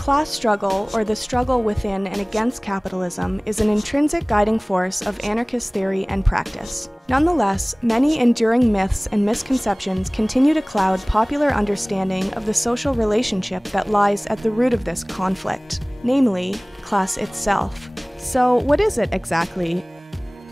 Class struggle, or the struggle within and against capitalism, is an intrinsic guiding force of anarchist theory and practice. Nonetheless, many enduring myths and misconceptions continue to cloud popular understanding of the social relationship that lies at the root of this conflict, namely, class itself. So, what is it exactly?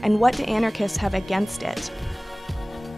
And what do anarchists have against it?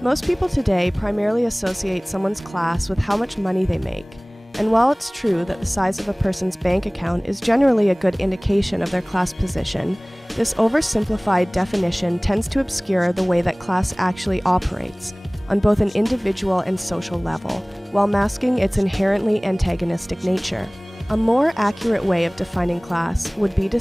Most people today primarily associate someone's class with how much money they make. And while it's true that the size of a person's bank account is generally a good indication of their class position, this oversimplified definition tends to obscure the way that class actually operates, on both an individual and social level, while masking its inherently antagonistic nature. A more accurate way of defining class would be to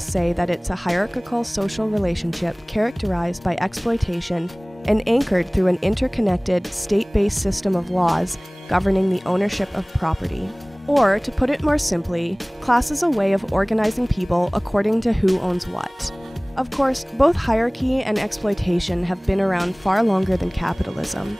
say that it's a hierarchical social relationship characterized by exploitation and anchored through an interconnected, state based system of laws governing the ownership of property. Or, to put it more simply, class is a way of organizing people according to who owns what. Of course, both hierarchy and exploitation have been around far longer than capitalism.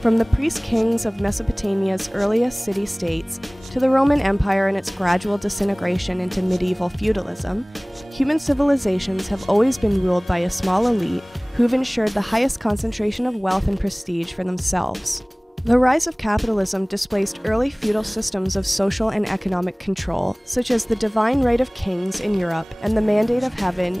From the priest kings of Mesopotamia's earliest city states to the Roman Empire and its gradual disintegration into medieval feudalism, human civilizations have always been ruled by a small elite who've ensured the highest concentration of wealth and prestige for themselves. The rise of capitalism displaced early feudal systems of social and economic control, such as the divine right of kings in Europe and the mandate of heaven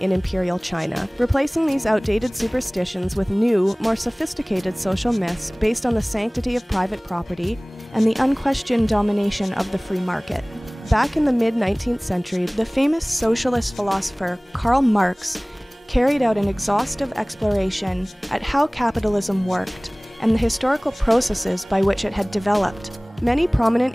in imperial China, replacing these outdated superstitions with new, more sophisticated social myths based on the sanctity of private property and the unquestioned domination of the free market. Back in the mid 19th century, the famous socialist philosopher Karl Marx carried out an exhaustive exploration at how capitalism worked and the historical processes by which it had developed. Many prominent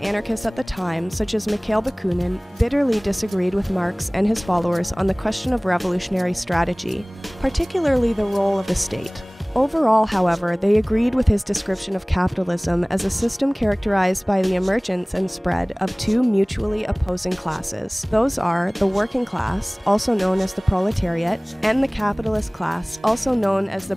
anarchists at the time, such as Mikhail Bakunin, bitterly disagreed with Marx and his followers on the question of revolutionary strategy, particularly the role of the state. Overall, however, they agreed with his description of capitalism as a system characterized by the emergence and spread of two mutually opposing classes. Those are the working class, also known as the proletariat, and the capitalist class, also known as the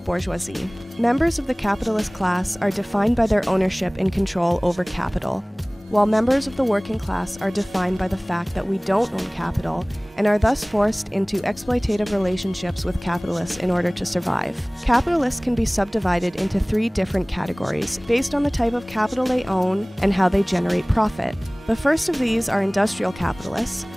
bourgeoisie. Members of the capitalist class are defined by their ownership and control over capital while members of the working class are defined by the fact that we don't own capital and are thus forced into exploitative relationships with capitalists in order to survive. Capitalists can be subdivided into three different categories based on the type of capital they own and how they generate profit. The first of these are industrial capitalists,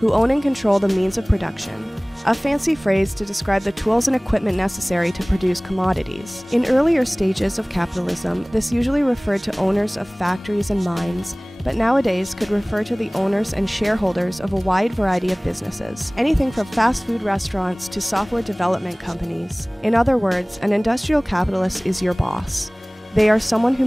who own and control the means of production, a fancy phrase to describe the tools and equipment necessary to produce commodities. In earlier stages of capitalism, this usually referred to owners of factories and mines but nowadays could refer to the owners and shareholders of a wide variety of businesses, anything from fast food restaurants to software development companies. In other words, an industrial capitalist is your boss. They are someone who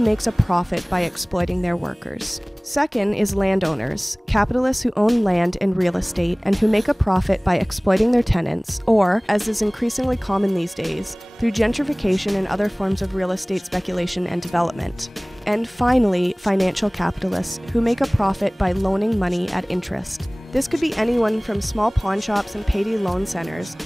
makes a profit by exploiting their workers. Second is landowners, capitalists who own land and real estate and who make a profit by exploiting their tenants, or, as is increasingly common these days, through gentrification and other forms of real estate speculation and development. And finally, financial capitalists who make a profit by loaning money at interest. This could be anyone from small pawn shops and payday loan centers,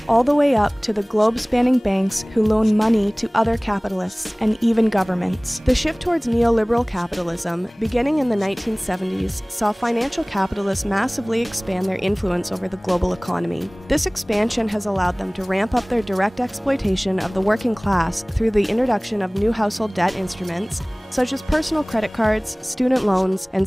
all the way up to the globe spanning banks who loan money to other capitalists and even governments. The shift towards neoliberal capitalism, beginning in the 1970s, saw financial capitalists massively expand their influence over the global economy. This expansion has allowed them to ramp up their direct exploitation of the working class through the introduction of new household debt instruments, such as personal credit cards, student loans, and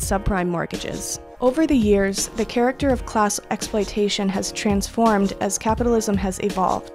subprime mortgages. Over the years, the character of class exploitation has transformed as capitalism has evolved.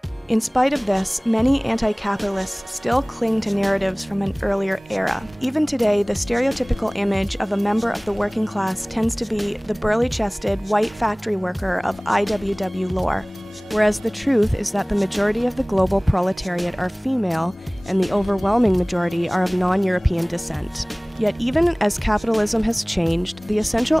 In spite of this, many anti capitalists still cling to narratives from an earlier era. Even today, the stereotypical image of a member of the working class tends to be the burly chested, white factory worker of IWW lore, whereas the truth is that the majority of the global proletariat are female and the overwhelming majority are of non European descent. Yet, even as capitalism has changed, the essential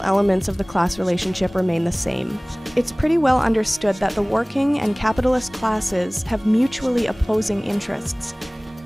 elements of the class relationship remain the same. It's pretty well understood that the working and capitalist classes have mutually opposing interests.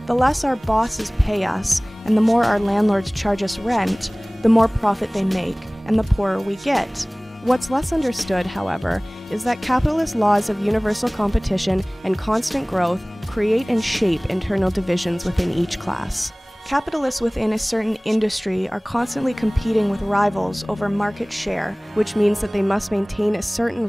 The less our bosses pay us, and the more our landlords charge us rent, the more profit they make, and the poorer we get. What's less understood, however, is that capitalist laws of universal competition and constant growth create and shape internal divisions within each class. Capitalists within a certain industry are constantly competing with rivals over market share, which means that they must maintain a certain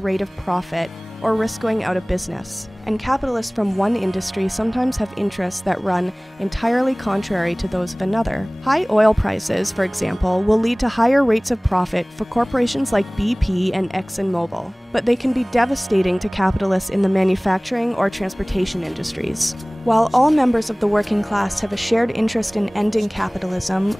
rate of profit or risk going out of business. And capitalists from one industry sometimes have interests that run entirely contrary to those of another. High oil prices, for example, will lead to higher rates of profit for corporations like BP and ExxonMobil, but they can be devastating to capitalists in the manufacturing or transportation industries. While all members of the working class have a shared interest in ending capitalism,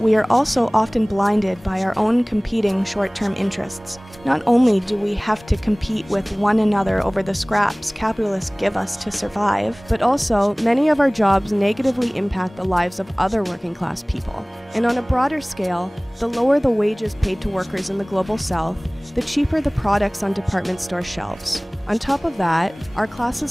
we are also often blinded by our own competing short term interests. Not only do we have to compete with one another over the scraps capitalists give us to survive, but also many of our jobs negatively impact the lives of other working class people. And on a broader scale, the lower the wages paid to workers in the global south, the cheaper the products on department store shelves. On top of that, our class is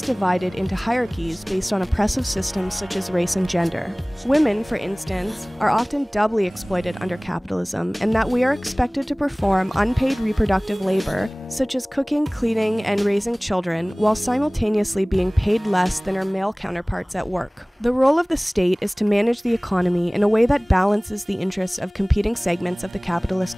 divided into hierarchies based on oppressive systems such as race and gender. Women, for instance, are often doubly exploited under capitalism, and that we are expected to perform unpaid reproductive labor, such as cooking, cleaning, and raising children, while simultaneously being paid less than her male counterparts at work. The role of the state is to manage the economy in a way that balances the interests of competing segments of the capitalist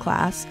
class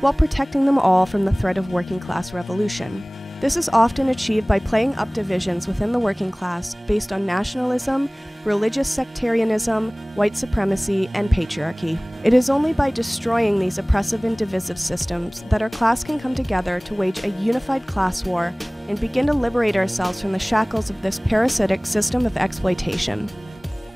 while protecting them all from the threat of working class revolution. This is often achieved by playing up divisions within the working class based on nationalism, religious sectarianism, white supremacy, and patriarchy. It is only by destroying these oppressive and divisive systems that our class can come together to wage a unified class war and begin to liberate ourselves from the shackles of this parasitic system of exploitation.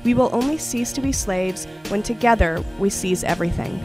We will only cease to be slaves when together we seize everything.